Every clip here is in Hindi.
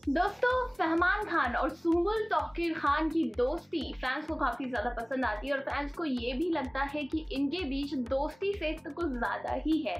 दोस्तों, फहमान खान और सुम्बुल तौकीर खान की दोस्ती फैंस को काफ़ी ज़्यादा पसंद आती है और फैंस को ये भी लगता है कि इनके बीच दोस्ती से तो कुछ ज़्यादा ही है।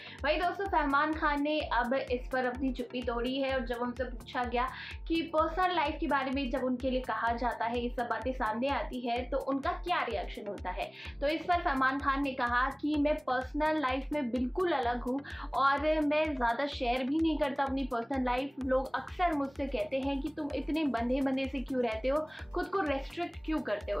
वही दोस्तों, फहमान खान ने अब इस पर अपनी चुप्पी तोड़ी है और जब उनसे पूछा गया कि पर्सनल लाइफ के बारे में जब उनके लिए कहा जाता है, ये सब बातें सामने आती है तो उनका क्या रिएक्शन होता है? तो इस पर फहमान खान ने कहा कि मैं पर्सनल लाइफ में बिल्कुल अलग हूँ और मैं ज़्यादा शेयर भी नहीं करता अपनी पर्सनल लाइफ लोग अक्सर मुझसे कहते हैं कि तुम इतने बंधे बंधे से क्यों रहते हो, खुद को रेस्ट्रिक्ट क्यों करते हो?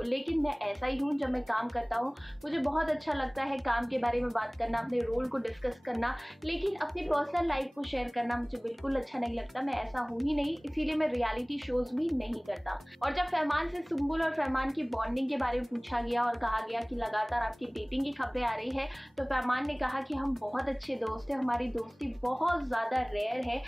लेकिन मैं ऐसा ही हूँ, जब मैं काम करता हूँ, मुझे बहुत अच्छा लगता है काम के बारे में बात करना, अपने रोल को डिस्कस करना, लेकिन अपनी पर्सनल लाइफ को शेयर करना मुझे बिल्कुल अच्छा नहीं लगता, मैं ऐसा हूँ ही नहीं, इसीलिए मैं रियलिटी शोज़ भी नहीं करता। और जब फहमान से सुम्बुल और फहमान की बॉन्डिंग के बारे में पूछा गया और कहा गया कि लगातार आपकी डेटिंग की खबरें आ रही है तो फहमान ने कहा कि हम बहुत अच्छे दोस्त हैं, हमारी दोस्ती बहुत ज़्यादा रेयर है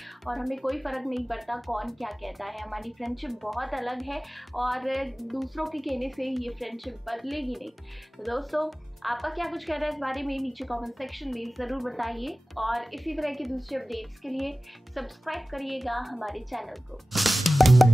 और हमें कोई फ़र्क नहीं पड़ता कौन कौन क्या कहता है, हमारी फ्रेंडशिप बहुत अलग है और दूसरों के कहने से ये फ्रेंडशिप बदलेगी नहीं। तो दोस्तों, आपका क्या कुछ कहना है इस बारे में, नीचे कमेंट सेक्शन में ज़रूर बताइए और इसी तरह के दूसरे अपडेट्स के लिए सब्सक्राइब करिएगा हमारे चैनल को।